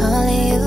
call you,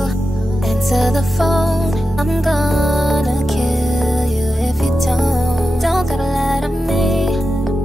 answer the phone. I'm gonna kill you if you don't. Don't gotta lie to me.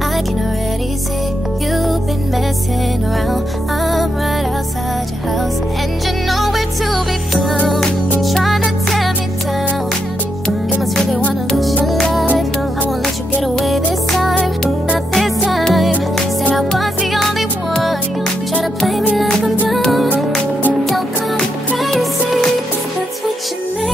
I can already see you've been messing around. I'm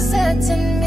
setting